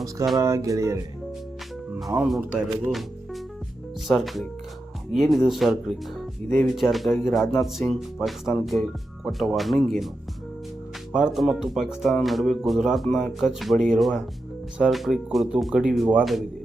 ನಮಸ್ಕಾರ ಗೆಳೆಯರೇ. ನಾವು ನೋಡ್ತಾ ಇರೋದು ಸರ್ ಕ್ರಿಕ್ ಏನಿದು ಸರ್ ಕ್ರಿಕ್ ಇದೇ ವಿಚಾರಕ್ಕಾಗಿ ರಾಜನಾಥ್ ಸಿಂಗ್ ಪಾಕಿಸ್ತಾನಕ್ಕೆ ಕೊಟ್ಟ ವಾರ್ನಿಂಗ್ ಏನು? ಭಾರತ ಮತ್ತು ಪಾಕಿಸ್ತಾನ ನಡುವೆ ಗುಜರಾತ್ನ ಕಚ್ ಬಳಿ ಇರುವ ಸರ್ ಕ್ರಿಕ್ ಕುರಿತು ಕಡಿ ವಿವಾದವಿದೆ.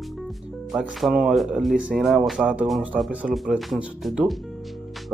ಪಾಕಿಸ್ತಾನವು ಅಲ್ಲಿ ಸೇನಾ ವಸಾಹತುಗಳನ್ನು ಸ್ಥಾಪಿಸಲು ಪ್ರಯತ್ನಿಸುತ್ತಿದ್ದು,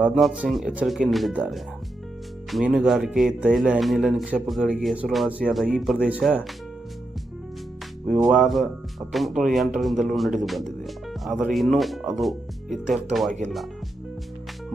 ರಾಜನಾಥ್ ಸಿಂಗ್ ಎಚ್ಚರಿಕೆ ನೀಡಿದ್ದಾರೆ. ಮೀನುಗಾರಿಕೆ, ತೈಲ, ಅನಿಲ ನಿಕ್ಷೇಪಗಳಿಗೆ ಹೆಸರುವಾಸಿಯಾದ ಈ ಪ್ರದೇಶ ವಿವಾದ ಹತ್ತೊಂಬತ್ತು ನೂರ ಎಂಟರಿಂದಲೂ ನಡೆದು ಬಂದಿದೆ. ಆದರೆ ಇನ್ನೂ ಅದು ಇತ್ಯರ್ಥವಾಗಿಲ್ಲ.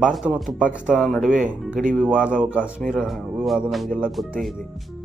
ಭಾರತ ಮತ್ತು ಪಾಕಿಸ್ತಾನ ನಡುವೆ ಗಡಿ ವಿವಾದ ಕಾಶ್ಮೀರ ವಿವಾದ ನಮಗೆಲ್ಲ ಗೊತ್ತೇ ಇದೆ.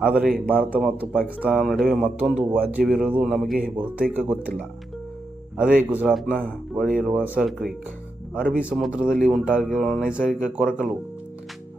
ಆದರೆ ಭಾರತ ಮತ್ತು ಪಾಕಿಸ್ತಾನ ನಡುವೆ ಮತ್ತೊಂದು ವಾಜ್ಯವಿರೋದು ನಮಗೆ ಬಹುತೇಕ ಗೊತ್ತಿಲ್ಲ. ಅದೇ ಗುಜರಾತ್ನ ಬಳಿ ಇರುವ ಸರ್ ಕ್ರೀಕ್. ಅರಬ್ಬಿ ಸಮುದ್ರದಲ್ಲಿ ಉಂಟಾಗಿರುವ ನೈಸರ್ಗಿಕ ಕೊರಕಲು.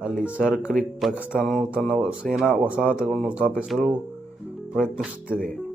ಅಲ್ಲಿ ಸರ್ ಕ್ರೀಕ್ ಪಾಕಿಸ್ತಾನವು ತನ್ನ ಸೇನಾ ವಸಾಹತುಗಳನ್ನು ಸ್ಥಾಪಿಸಲು ಪ್ರಯತ್ನಿಸುತ್ತಿದೆ.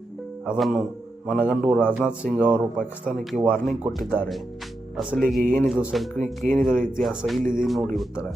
ಅದನ್ನು ಮನಗಂಡು ರಾಜನಾಥ್ ಸಿಂಗ್ ಅವರು ಪಾಕಿಸ್ತಾನಕ್ಕೆ ವಾರ್ನಿಂಗ್ ಕೊಟ್ಟಿದ್ದಾರೆ. ಅಸಲಿಗೆ ಏನಿದು ಸರ್ಕ್ರೀಕ್ ಏನಿದರ ಇತಿಹಾಸ ಇಲ್ಲಿದೆ ನೋಡಿ ಉತ್ತರ.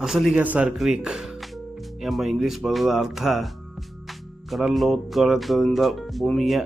ಅಸಲಿಗೆ ಸರ್ಕ್ರೀಕ್ ಎಂಬ ಇಂಗ್ಲಿಷ್ ಪದದ ಅರ್ಥ ಕಡಲೋತ್ಕರತದಿಂದ ಭೂಮಿಯ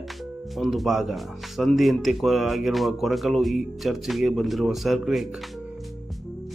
ಒಂದು ಭಾಗ. ಸಂಧಿಯಂತೆ ಕೊ ಆಗಿರುವ ಕೊರಕಲು ಈ ಚರ್ಚೆಗೆ ಬಂದಿರುವ ಸರ್ಕ್ರೇಕ್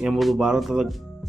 ಎಂಬುದು ಭಾರತದ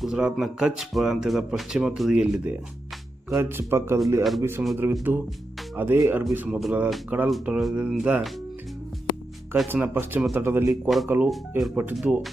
ಗುಜರಾತ್ನ ಕಚ್ ಪ್ರಾಂತ್ಯದ ಪಶ್ಚಿಮ ತುದಿಯಲ್ಲಿದೆ. ಕಚ್ ಪಕ್ಕದಲ್ಲಿ ಅರಬ್ಬಿ ಸಮುದ್ರವಿದ್ದು ಅದೇ ಅರಬ್ಬಿ ಸಮುದ್ರದ ಕಡಲ್ ತೊರೆದಿಂದ ಕಚ್ಚಿನ ಪಶ್ಚಿಮ ತಟದಲ್ಲಿ ಕೊರಕಲು ಏರ್ಪಟ್ಟಿದ್ದು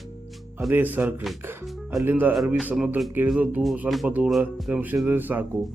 ಅದೇ ಸರ್ಕ್ರಿಕ್ ಅಲ್ಲಿಂದ ಅರಬ್ಬಿ ಸಮುದ್ರಕ್ಕೆ ಇಳಿದು ದೂ, ಸ್ವಲ್ಪ ದೂರ ಕ್ರಮಿಸಿದರೆ ಸಾಕು.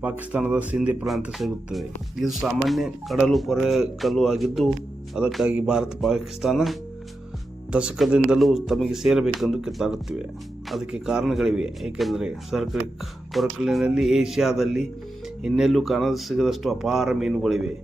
ಪಾಕಿಸ್ತಾನದ ಸಿಂಧಿ ಪ್ರಾಂತ್ಯ ಸಿಗುತ್ತದೆ. ಇದು ಸಾಮಾನ್ಯ ಕಡಲು ಕೊರಕಲು ಆಗಿದ್ದು, ಅದಕ್ಕಾಗಿ ಭಾರತ, ಪಾಕಿಸ್ತಾನ ದಶಕದಿಂದಲೂ ತಮಗೆ ಸೇರಬೇಕೆಂದು ಕಿತ್ತಾಡುತ್ತಿವೆ. ಅದಕ್ಕೆ ಕಾರಣಗಳಿವೆ. ಏಕೆಂದರೆ ಸರ್ಕ್ರಿಕ್ ಕೊರಕಲಿನಲ್ಲಿ ಏಷ್ಯಾದಲ್ಲಿ ಇನ್ನೆಲ್ಲೂ ಕಾಣದ ಸಿಗದಷ್ಟು ಅಪಾರ ಮೀನುಗಳಿವೆ.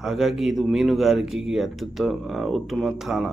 ಹಾಗಾಗಿ ಇದು ಮೀನುಗಾರಿಕೆಗೆ ಅತ್ಯುತ್ತ ಉತ್ತಮ ಸ್ಥಾನ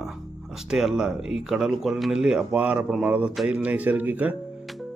ಅಷ್ಟೇ ಅಲ್ಲ, ಈ ಕಡಲು ಕೊರಲಿನಲ್ಲಿ ಅಪಾರ ಪ್ರಮಾಣದ ತೈಲ ನೈಸರ್ಗಿಕ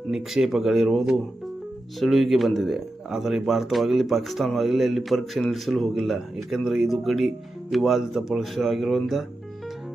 ನಿಕ್ಷೇಪಗಳಿರುವುದು ಸುಳಿವಿಗೆ ಬಂದಿದೆ. ಆದರೆ ಭಾರತವಾಗಲಿ, ಪಾಕಿಸ್ತಾನವಾಗಲಿ ಅಲ್ಲಿ ಪರೀಕ್ಷೆ ನಡೆಸಲು ಹೋಗಿಲ್ಲ. ಏಕೆಂದರೆ ಇದು ಗಡಿ ವಿವಾದಿತ ಪ್ರದೇಶವಾಗಿರುವುದರಿಂದ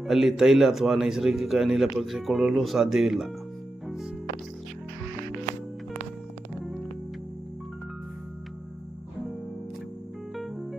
ಅಲ್ಲಿ ತೈಲ ಅಥವಾ ನೈಸರ್ಗಿಕ ಅನಿಲ ಪರೀಕ್ಷೆ ಕೊಡಲು ಸಾಧ್ಯವಿಲ್ಲ.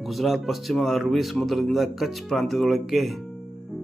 ಗುಜರಾತ್ ಪಶ್ಚಿಮ ಅರಬ್ಬಿ ಸಮುದ್ರದಿಂದ ಕಚ್ ಪ್ರಾಂತ್ಯದೊಳಕ್ಕೆ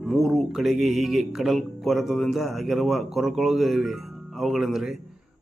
ಮೂರು ಕಡೆಗೆ ಹೀಗೆ ಕಡಲ್ ಕೊರೆತದಿಂದ ಆಗಿರುವ ಕೊರಕೊಳಗಳಿವೆ. ಅವುಗಳೆಂದರೆ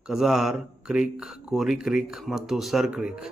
ಕಜಾರ್ ಕ್ರೀಕ್, ಕೋರಿ ಕ್ರೀಕ್ ಮತ್ತು ಸರ್ ಕ್ರೀಕ್.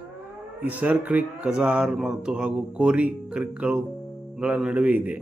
ಈ ಸರ್ ಕ್ರೀಕ್ ಕಜಾರ್ ಮತ್ತು ಹಾಗೂ ಕೋರಿ ಕ್ರೀಕ್ಗಳ ನಡುವೆ ಇದೆ.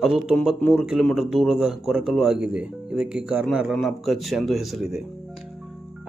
ಅದು ತೊಂಬತ್ತ್ಮೂರು ಕಿಲೋಮೀಟರ್ ದೂರದ ಕೊರಕಲು ಆಗಿದೆ. ಇದಕ್ಕೆ ಕಾರಣ ರನ್ ಆಫ್ ಕಚ್ ಎಂದು ಹೆಸರಿದೆ.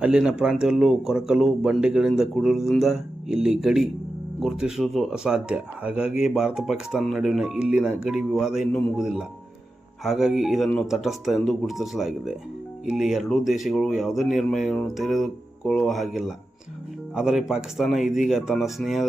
ಅಲ್ಲಿನ ಪ್ರಾಂತ್ಯವೆಲ್ಲೂ ಕೊರಕಲು ಬಂಡೆಗಳಿಂದ ಕೂಡಿರುವುದರಿಂದ ಇಲ್ಲಿ ಗಡಿ ಗುರುತಿಸುವುದು ಅಸಾಧ್ಯ. ಹಾಗಾಗಿ ಭಾರತ ಪಾಕಿಸ್ತಾನ ನಡುವಿನ ಇಲ್ಲಿನ ಗಡಿ ವಿವಾದ ಇನ್ನೂ ಮುಗಿದಿಲ್ಲ. ಹಾಗಾಗಿ ಇದನ್ನು ತಟಸ್ಥ ಎಂದು ಗುರುತಿಸಲಾಗಿದೆ. ಇಲ್ಲಿ ಎರಡೂ ದೇಶಗಳು ಯಾವುದೇ ನಿರ್ಣಯವನ್ನು ತೆಗೆದುಕೊಳ್ಳುವ ಹಾಗಿಲ್ಲ. ಆದರೆ ಪಾಕಿಸ್ತಾನ ಇದೀಗ ತನ್ನ ಸ್ನೇಹ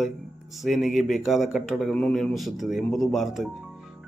ಸೇನೆಗೆ ಬೇಕಾದ ಕಟ್ಟಡಗಳನ್ನು ನಿರ್ಮಿಸುತ್ತಿದೆ ಎಂಬುದು ಭಾರತ,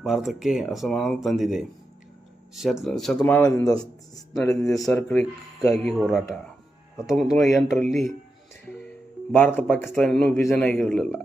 ಭಾರತಕ್ಕೆ ಅಸಮಾಧಾನ ತಂದಿದೆ. ಶತ, ಶತಮಾನದಿಂದ ನಡೆದಿದೆ ಸರ್ಕಾರಕ್ಕಾಗಿ ಹೋರಾಟ. ಹತ್ತೊಂಬತ್ತು ನೂರ ಎಂಟರಲ್ಲಿ ಭಾರತ ಪಾಕಿಸ್ತಾನ ಇನ್ನೂ ವಿಭಜನೆ ಆಗಿರಲಿಲ್ಲ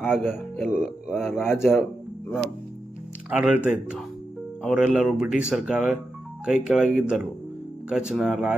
ಆಗ ಎಲ್ಲ ರಾಜ ಆಡಳಿತ ಇತ್ತು. ಅವರೆಲ್ಲರೂ ಬ್ರಿಟಿಷ್ ಸರ್ಕಾರ ಕೈ ಕೆಳಗಿದ್ದರು. ಕಚ್ನ ರಾ,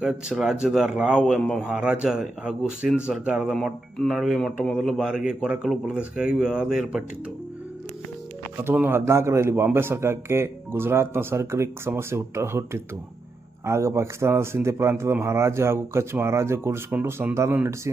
ಕಚ್ ರಾಜ್ಯದ ರಾವ್ ಎಂಬ ಮಹಾರಾಜ ಹಾಗೂ ಸಿಂಧ್ ಸರ್ಕಾರದ ಮೊಟ್ಟ ನಡುವೆ ಮೊಟ್ಟ ಮೊದಲು ಬಾರಿಗೆ ಕೊರಕಲು ಪ್ರದೇಶಕ್ಕಾಗಿ ವಿವಾದ ಏರ್ಪಟ್ಟಿತ್ತು. ಹತ್ತೊಂಬತ್ತು ನೂರ ಹದಿನಾಲ್ಕರಲ್ಲಿ ಬಾಂಬೆ ಸರ್ಕಾರಕ್ಕೆ ಗುಜರಾತ್ನ ಸರ್ಕರಿ ಸಮಸ್ಯೆ ಹುಟ್ಟ, ಹುಟ್ಟಿತ್ತು. ಆಗ ಪಾಕಿಸ್ತಾನದ ಸಿಂಧಿ ಪ್ರಾಂತ್ಯದ ಮಹಾರಾಜ ಹಾಗೂ ಕಚ್ ಮಹಾರಾಜ ಕೂಡಿಸಿಕೊಂಡು ಸಂಧಾನ ನಡೆಸಿ,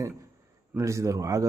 ನಡೆಸಿದರು. ಆಗ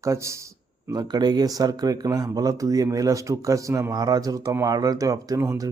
ಕಚ್ನ ಕಡೆಗೆ ಸರ್ಕ್ರೇಕ್ನ ಬಲ ತುದಿಯ ಮೇಲಷ್ಟು ಕಚ್ನ ಮಹಾರಾಜರು ತಮ್ಮ ಆಡಳಿತ ವ್ಯಾಪ್ತಿಯನ್ನು ಹೊಂದಿರ,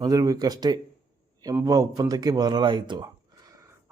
ಹೊಂದಿರಬೇಕಷ್ಟೇ ಎಂಬ ಒಪ್ಪಂದಕ್ಕೆ ಬದಲಾಯಿತು.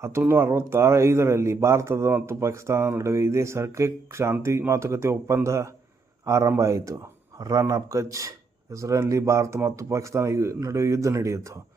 ಹತ್ತೊಂಬತ್ತು ಅರವತ್ತಾರ ಐದರಲ್ಲಿ ಭಾರತದ ಮತ್ತು ಪಾಕಿಸ್ತಾನ ನಡುವೆ ಇದೇ ಸರ್ಕೆ ಶಾಂತಿ ಮಾತುಕತೆ ಒಪ್ಪಂದ ಆರಂಭ ಆಯಿತು. ರನ್ ಆಫ್ ಕಚ್ ಹೆಸರಲ್ಲಿ ಭಾರತ ಮತ್ತು ಪಾಕಿಸ್ತಾನ ನಡುವೆ ಯುದ್ಧ ನಡೆಯಿತು.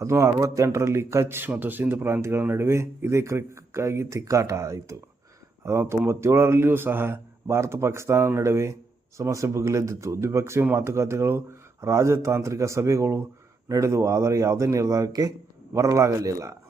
ಹತ್ತೊಂಬತ್ತು ಅರವತ್ತೆಂಟರಲ್ಲಿ ಕಚ್ ಮತ್ತು ಸಿಂಧ್ ಪ್ರಾಂತ್ಯಗಳ ನಡುವೆ ಇದೇ ಕ್ರಿಕ್ಕಾಗಿ ತಿಕ್ಕಾಟ ಆಯಿತು. ಹತ್ತೊಂಬತ್ತು ತೊಂಬತ್ತೇಳರಲ್ಲಿಯೂ ಸಹ ಭಾರತ ಪಾಕಿಸ್ತಾನ ನಡುವೆ ಸಮಸ್ಯೆ ಬುಗಿಲೆದ್ದಿತ್ತು ದ್ವಿಪಕ್ಷೀಯ ಮಾತುಕತೆಗಳು, ರಾಜತಾಂತ್ರಿಕ ಸಭೆಗಳು ನಡೆದವು, ಆದರೆ ಯಾವುದೇ ನಿರ್ಧಾರಕ್ಕೆ ಬರಲಾಗಲಿಲ್ಲ.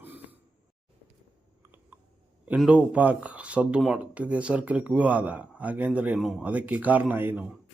ಇಂಡೋ ಪಾಕ್ ಸದ್ದು ಮಾಡುತ್ತಿದೆ. ಸರ್ಕಾರಕ್ಕೆ ವಿವಾದ. ಹಾಗೆಂದರೇನು ಅದಕ್ಕೆ ಕಾರಣ ಏನು?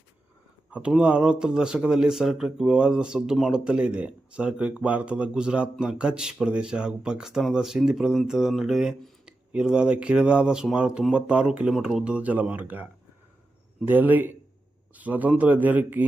ಹತ್ತೊಂಬತ್ತು ಅರವತ್ತರ ದಶಕದಲ್ಲಿ ಸರ್ಕ್ರಿಕ್ ವಿವಾದ ಸದ್ದು ಮಾಡುತ್ತಲೇ ಇದೆ. ಸರ್ಕ್ರಿಕ್ ಭಾರತದ ಗುಜರಾತ್ನ ಕಚ್ ಪ್ರದೇಶ ಹಾಗೂ ಪಾಕಿಸ್ತಾನದ ಸಿಂಧಿ ಪ್ರದೇಶದ ನಡುವೆ ಇರದಾದ ಕಿರಿದಾದ ಸುಮಾರು ತೊಂಬತ್ತಾರು ಕಿಲೋಮೀಟರ್ ಉದ್ದದ ಜಲಮಾರ್ಗ. ದೆಹಲಿ ಸ್ವತಂತ್ರ ದೇಹಕ್ಕೆ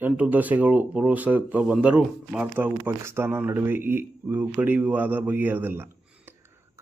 ಎಂಟು ದಶಕಗಳು ಪೂರ್ವಸ್ಥ ಬಂದರೂ ಭಾರತ ಹಾಗೂ ಪಾಕಿಸ್ತಾನ ನಡುವೆ ಈ ಕಡಿ ವಿವಾದ ಬಗೆಹರಿದಿಲ್ಲ.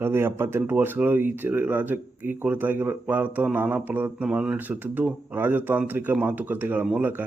ಕಳೆದ ಎಪ್ಪತ್ತೆಂಟು ವರ್ಷಗಳು ಈ ರಾಜಕೀಯ ರಾಜ ಈ ಕುರಿತಾಗಿ ಭಾರತ ನಾನಾ ಪ್ರಯತ್ನ ನಡೆಸುತ್ತಿದ್ದು, ರಾಜತಾಂತ್ರಿಕ ಮಾತುಕತೆಗಳ ಮೂಲಕ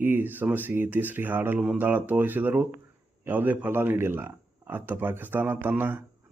ಈ ಸಮಸ್ಯೆಗೆ ಇತಿಶ್ರೀ ಹಾಡಲು ಮುಂದಾಳತ್ವ ವಹಿಸಿದರೂ ಯಾವುದೇ ಫಲ ನೀಡಿಲ್ಲ. ಅತ್ತ ಪಾಕಿಸ್ತಾನ ತನ್ನ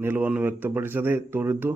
ನಿಲುವನ್ನು ವ್ಯಕ್ತಪಡಿಸದೆ ತೋರಿದ್ದು,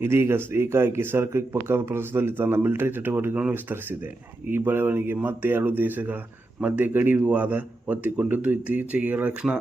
ಇದೀಗ ಏಕಾಏಕಿ ಸರ್ಕಿಕ್ ಪಕ್ಕದ ಪ್ರದೇಶದಲ್ಲಿ ತನ್ನ ಮಿಲಿಟರಿ ಚಟುವಟಿಕೆಗಳನ್ನು ವಿಸ್ತರಿಸಿದೆ. ಈ ಬೆಳವಣಿಗೆ ಮತ್ತೆ ಎರಡು ದೇಶಗಳ ಮಧ್ಯೆ ಗಡಿ ವಿವಾದ ಒತ್ತಿಕೊಂಡಿದ್ದು ಇತ್ತೀಚೆಗೆ ರಕ್ಷಣಾ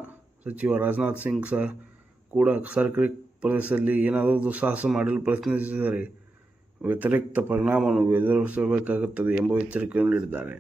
ಸಚಿವ ರಾಜನಾಥ್ ಸಿಂಗ್ ಸಹ ಕೂಡ ಸರ್ಕಾರಿ ಪ್ರದೇಶದಲ್ಲಿ ಏನಾದರೂ ದುಸ್ಸಾಹಸ ಮಾಡಲು ಪ್ರಯತ್ನಿಸಿದರೆ ವ್ಯತಿರಿಕ್ತ ಪರಿಣಾಮವನ್ನು ಎದುರಿಸಬೇಕಾಗುತ್ತದೆ ಎಂಬ ಎಚ್ಚರಿಕೆಯನ್ನು ನೀಡಿದ್ದಾರೆ.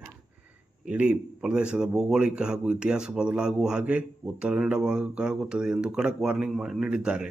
ಇಡೀ ಪ್ರದೇಶದ ಭೌಗೋಳಿಕ ಹಾಗೂ ಇತಿಹಾಸ ಬದಲಾಗುವ ಹಾಗೆ ಉತ್ತರ ನೀಡಬೇಕಾಗುತ್ತದೆ ಎಂದು ಖಡಕ್ ವಾರ್ನಿಂಗ್ ನೀಡಿದ್ದಾರೆ.